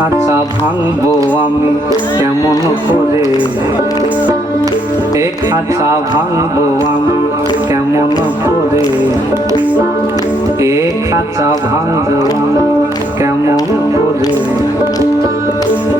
খাঁচা ভাঙবো আমি কেমন করে? এ খাতা ভাঙবো আমি কেমন করে? এ খাতা ভাঙবো আমি কেমন করে?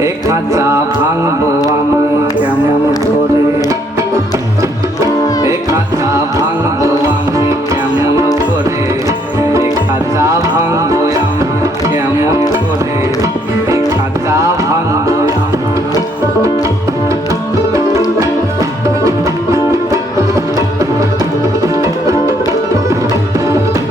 এ খাতা ভাঙবো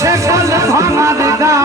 সে কল ভাঙার গান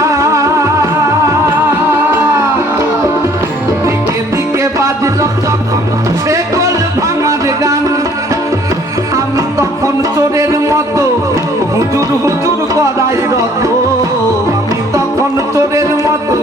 দিকে দিকে বাজলো যখন সে কল গান আমি তখন চোরের মতো, হুজুর হুজুর করাই রত। আমি তখন চোরের মতো,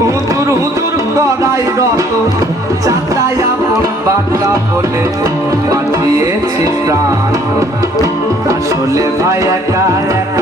হুজুর হুজুর করাই রত। চাচাই আপন বাঁকা বলে বাঁচিয়েছি প্রাণ। আসলে ভাই একা একা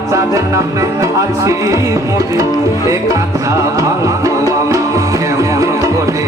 বাচ্চাদের নামে আছি মরে এ খাঁচা ভাঙবো আমি, কেমন করে?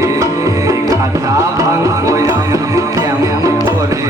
খাঁচা ভাঙবো আমি, কেমন করে?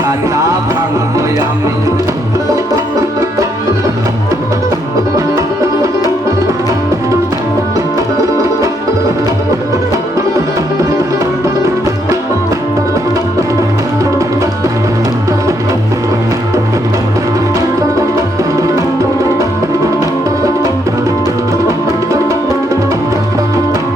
খাঁচা ভাঙবো আমি।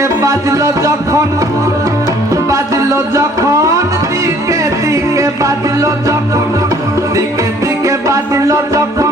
দিকে বাজলো যখন বাজলো যখন দিকে দিকে বাজলো যখন দিকে দিকে বাজলো যখন।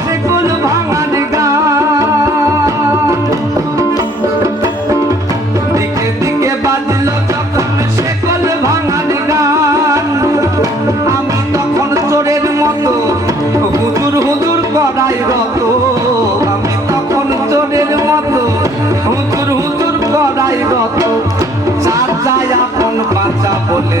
চার যায় আপন বাঁচা বলে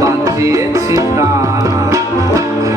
বাঁচিয়েছি প্রাণ।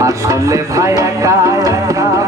আসলে ভাই একা একা।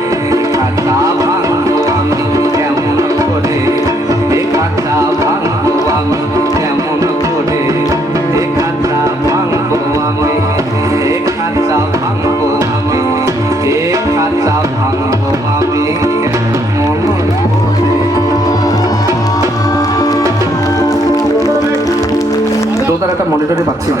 জলদার একটা মনিটরে পাচ্ছি না।